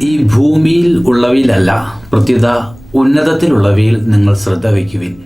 ഈ ഭൂമിയിൽ ഉള്ളവയിലല്ല പ്രത്യുത ഉന്നതത്തിലുള്ളവയിൽ നിങ്ങൾ ശ്രദ്ധ വയ്ക്കുവിൻ.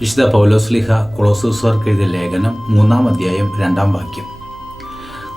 വിശുദ്ധ പൗലോസ്ലിഹ കൊളോസൂസർക്ക് എഴുതിയ ലേഖനം മൂന്നാം അധ്യായം രണ്ടാം വാക്യം.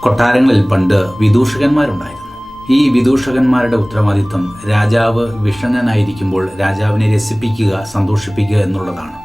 കൊട്ടാരങ്ങളിൽ പണ്ട് വിദൂഷകന്മാരുണ്ടായിരുന്നു. ഈ വിദൂഷകന്മാരുടെ ഉത്തരവാദിത്തം രാജാവ് വിഷണ്ണനായിരിക്കുമ്പോൾ രാജാവിനെ രസിപ്പിക്കുക സന്തോഷിപ്പിക്കുക എന്നുള്ളതാണ്.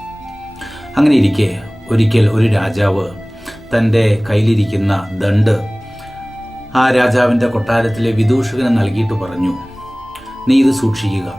അങ്ങനെ ഇരിക്കെ ഒരിക്കൽ ഒരു രാജാവ് തന്റെ കയ്യിലിരിക്കുന്ന ദണ്ട് ആ രാജാവിന്റെ കൊട്ടാരത്തിലെ വിദൂഷകന് നൽകിയിട്ട് പറഞ്ഞു നീ ഇത് സൂക്ഷിക്കുക.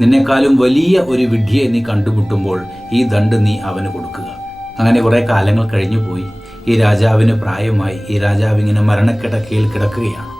നിന്നെക്കാളും വലിയ ഒരു വിഡ്ഢിയെ നീ കണ്ടുമുട്ടുമ്പോൾ ഈ ദണ്ട് നീ അവന് കൊടുക്കുക. അങ്ങനെ കുറേ കാലങ്ങൾ കഴിഞ്ഞു പോയി. ഈ രാജാവിന് പ്രായമായി. ഈ രാജാവ് ഇങ്ങനെ മരണക്കിടക്കയിൽ കിടക്കുകയാണ്.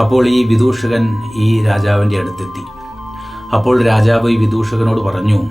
അപ്പോൾ ഈ വിദൂഷകൻ ഈ രാജാവിന്റെ അടുത്തെത്തി. അപ്പോൾ രാജാവ് ഈ വിദൂഷകനോട് പറഞ്ഞു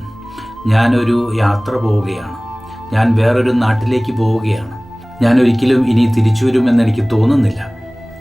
ഞാനൊരു യാത്ര പോവുകയാണ്. ഞാൻ വേറൊരു നാട്ടിലേക്ക് പോവുകയാണ്. ഞാൻ ഒരിക്കലും ഇനി തിരിച്ചു വരുമെന്ന് എനിക്ക് തോന്നുന്നില്ല.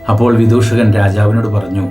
അപ്പോൾ വിദൂഷകൻ രാജാവിനോട് പറഞ്ഞു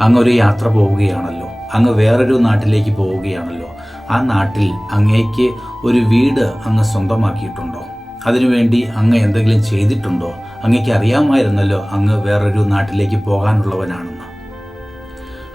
അങ്ങൊരു യാത്ര പോവുകയാണല്ലോ. അങ്ങ് വേറൊരു നാട്ടിലേക്ക് പോവുകയാണല്ലോ. ആ നാട്ടിൽ അങ്ങേക്ക് ഒരു വീട് അങ്ങ് സ്വന്തമാക്കിയിട്ടുണ്ടോ? അതിനുവേണ്ടി അങ്ങ് എന്തെങ്കിലും ചെയ്തിട്ടുണ്ടോ? അങ്ങേക്ക് അറിയാമായിരുന്നല്ലോ അങ്ങ് വേറൊരു നാട്ടിലേക്ക് പോകാനുള്ളവനാണെന്ന്.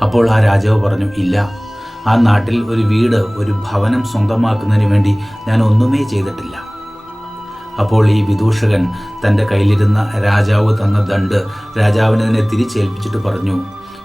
അപ്പോൾ ആ രാജാവ് പറഞ്ഞു ഇല്ല. ആ നാട്ടിൽ ഒരു വീട് ഒരു ഭവനം സ്വന്തമാക്കുന്നതിന് വേണ്ടി ഞാൻ ഒന്നുമേ ചെയ്തിട്ടില്ല. അപ്പോൾ ഈ വിദൂഷകൻ തന്റെ കയ്യിലിരുന്ന രാജാവ് തന്ന ദണ്ട് രാജാവിനതിനെ തിരിച്ചേൽപ്പിച്ചിട്ട് പറഞ്ഞു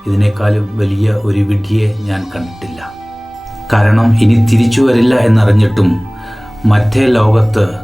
ഇതിനേക്കാളും വലിയ ഒരു വിഡ്ഢിയെ ഞാൻ കണ്ടിട്ടില്ല. കാരണം ഇനി തിരിച്ചു വരില്ല എന്നറിഞ്ഞിട്ടും മറ്റേ ലോകത്ത്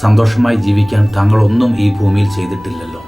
സന്തോഷമായി ജീവിക്കാൻ താങ്കളൊന്നും ഈ ഭൂമിയിൽ ചെയ്തിട്ടില്ലല്ലോ.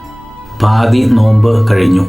പാതി നോമ്പ് കഴിഞ്ഞു.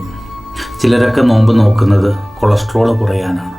ചിലരൊക്കെ നോമ്പ് നോക്കുന്നത് കൊളസ്ട്രോൾ കുറയാനാണ്.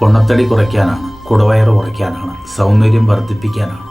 പൊണ്ണത്തടി കുറയ്ക്കാനാണ് കുടവയറ് കുറയ്ക്കാനാണ് സൗന്ദര്യം വർദ്ധിപ്പിക്കാനാണ്.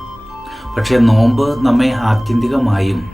പക്ഷേ നോമ്പ് നമ്മെ ആത്യന്തികമായും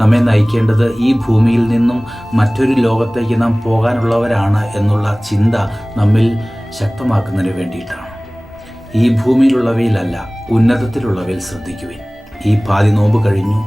നമ്മെ നയിക്കേണ്ടത് ഈ ഭൂമിയിൽ നിന്നും മറ്റൊരു ലോകത്തേക്ക് നാം പോകാനുള്ളവരാണ് എന്നുള്ള ചിന്ത നമ്മിൽ ശക്തമാക്കുന്നതിന് വേണ്ടിയിട്ടാണ്. ഈ ഭൂമിയിലുള്ളവയിലല്ല ഉന്നതത്തിലുള്ളവയിൽ ശ്രദ്ധിക്കുവിൻ. ഈ പാതി നോമ്പ് കഴിഞ്ഞു.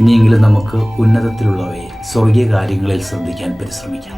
ഇനിയെങ്കിലും നമുക്ക് ഉന്നതത്തിലുള്ളവയെ സ്വർഗീയ കാര്യങ്ങളിൽ ശ്രദ്ധിക്കാൻ പരിശ്രമിക്കാം.